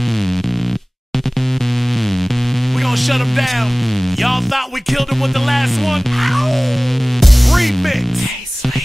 We gonna shut him down. Y'all thought we killed him with the last one? Remix.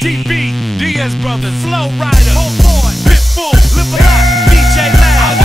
DB, Diaz Brothers, Flo Rida, Whole Boy, Pitbull, Live a Lot, DJ Laz.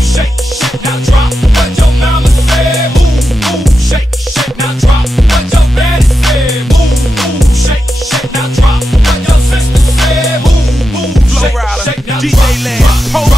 Shake, shake, now drop what your mama said. Move, move, shake, shake, now drop what your daddy said. Move, move, shake, shake, now drop what your sister said. Move, move, Flow shake, Rider, shake, now DJ drop,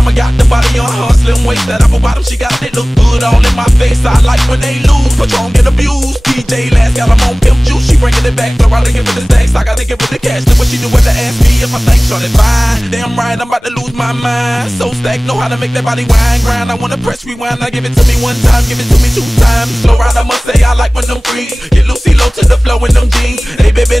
mama got the body on her slim waist. That apple bottom, she got it look good all in my face. I like when they lose, Patron get abused. DJ Laz got 'em on pimp juice. She bringing it back, out and give it the stacks. I gotta give it the cash. Look what she do with the ask me if I think short it fine. Damn right, I'm about to lose my mind. So stacked, know how to make that body wine grind. I wanna press rewind, I give it to me one time, give it to me two times. Slow ride, I must say I like when them freeze. Get Lucy low to the flow in them jeans. Hey baby,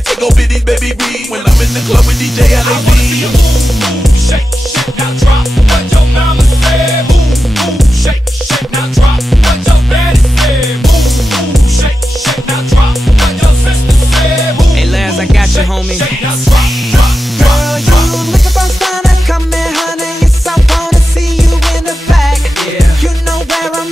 take over these baby breathe. When I'm in the club with DJ I wanna see you move,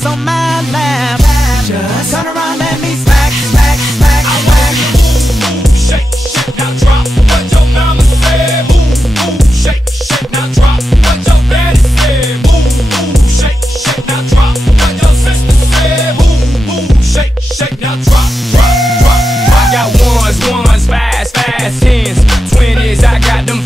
skills on my lap. Just turn around, let me smack, smack, smack, I smack. move, move, shake, shake, now drop what your mama said. Move, move, shake, shake, now drop what your daddy said. Move, move, shake, shake, now drop what your sister said. Move, move, shake, shake, now drop, drop, drop, drop. I got ones, ones, fives, fives, tens, twenties. I got them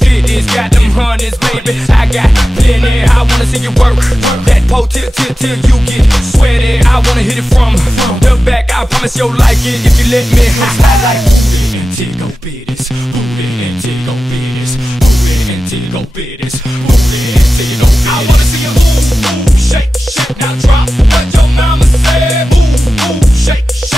fifties, got them hundreds, baby. I got plenty. I wanna see you work, work pole till till till you get sweaty. I wanna hit it from from the back. I promise you'll like it if you let me. I like booty and tickle bitties, booty and tickle bitties, booty and tickle bitties, booty and tickle bitties. I wanna see you move, move, shake, shake, now drop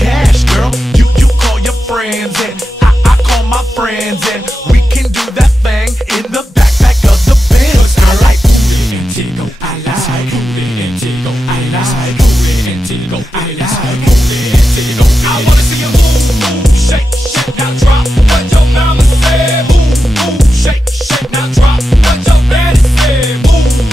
cash, girl. You you call your friends and I, I call my friends and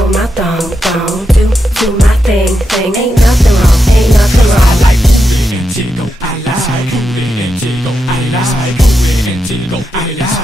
show my thong, thong. Do, do my thing, thing. Ain't nothing wrong, ain't nothing wrong. I like booty and tickle. I like booty and tickle. I like booty and tickle. I like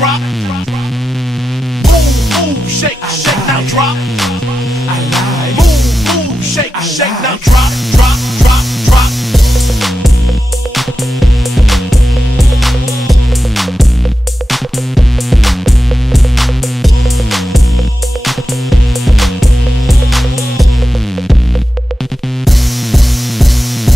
drop. Move, move, shake, shake, now drop. Move, move, shake, shake, now drop, drop, drop, drop.